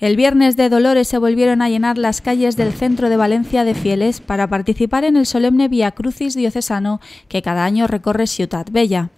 El viernes de Dolores se volvieron a llenar las calles del centro de Valencia de fieles para participar en el solemne Via Crucis diocesano que cada año recorre Ciutat Bella.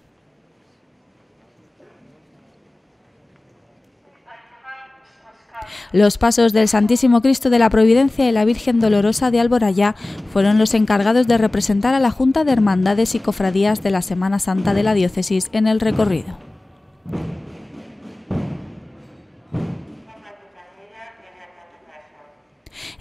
Los pasos del Santísimo Cristo de la Providencia y la Virgen Dolorosa de Alboraya fueron los encargados de representar a la Junta de Hermandades y Cofradías de la Semana Santa de la Diócesis en el recorrido.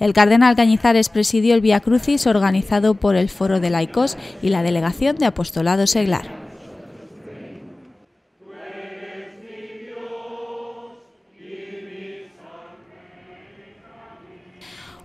El cardenal Cañizares presidió el Via Crucis organizado por el Foro de Laicos y la Delegación de Apostolado Seglar.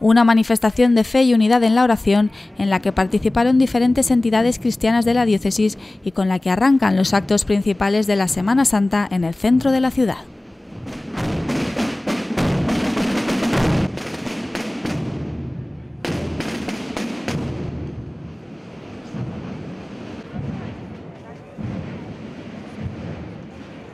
Una manifestación de fe y unidad en la oración en la que participaron diferentes entidades cristianas de la diócesis y con la que arrancan los actos principales de la Semana Santa en el centro de la ciudad.